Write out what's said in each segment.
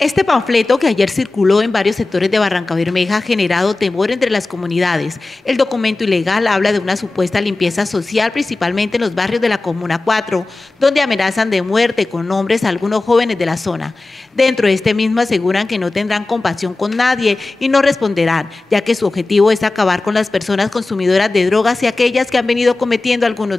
Este panfleto que ayer circuló en varios sectores de Barranca Bermeja ha generado temor entre las comunidades. El documento ilegal habla de una supuesta limpieza social, principalmente en los barrios de la Comuna 4, donde amenazan de muerte con nombres a algunos jóvenes de la zona. Dentro de este mismo aseguran que no tendrán compasión con nadie y no responderán, ya que su objetivo es acabar con las personas consumidoras de drogas y aquellas que han venido cometiendo algunos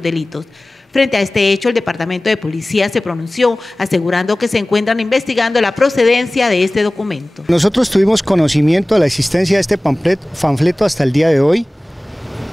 delitos. Frente a este hecho, el Departamento de Policía se pronunció asegurando que se encuentran investigando la procedencia de este documento. Nosotros tuvimos conocimiento de la existencia de este panfleto hasta el día de hoy.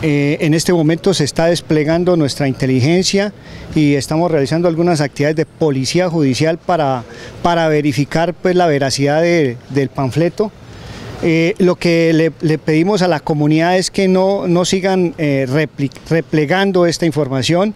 Eh, en este momento se está desplegando nuestra inteligencia y estamos realizando algunas actividades de policía judicial para, para verificar pues, la veracidad del panfleto. Eh, lo que le, pedimos a la comunidad es que no, no sigan eh, replegando esta información.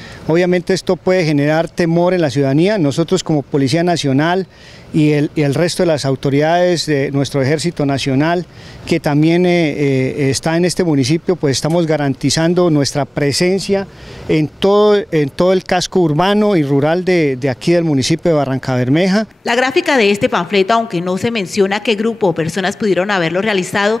Obviamente esto puede generar temor en la ciudadanía. Nosotros como Policía Nacional y el, resto de las autoridades de nuestro Ejército Nacional que también eh, está en este municipio, pues estamos garantizando nuestra presencia en todo, en todo el casco urbano y rural de, de aquí del municipio de Barranca Bermeja. La gráfica de este panfleto, aunque no se menciona qué grupo o personas pudieron haberlo realizado,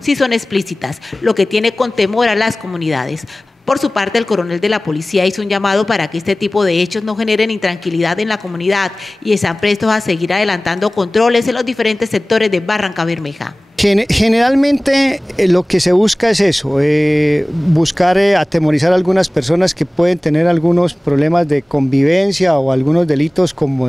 sí son explícitas, lo que tiene con temor a las comunidades. Por su parte, el coronel de la policía hizo un llamado para que este tipo de hechos no generen intranquilidad en la comunidad y están prestos a seguir adelantando controles en los diferentes sectores de Barranca Bermeja. Generalmente eh, lo que se busca es eso, eh, buscar eh, atemorizar a algunas personas que pueden tener algunos problemas de convivencia o algunos delitos como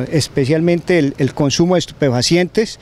especialmente el consumo de estupefacientes.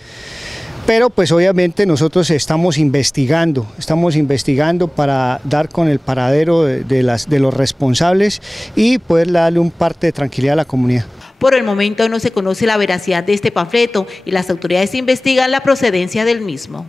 Pero pues obviamente nosotros estamos investigando, estamos investigando para dar con el paradero de, las, de los responsables y poder darle un parte de tranquilidad a la comunidad. Por el momento no se conoce la veracidad de este panfleto y las autoridades investigan la procedencia del mismo.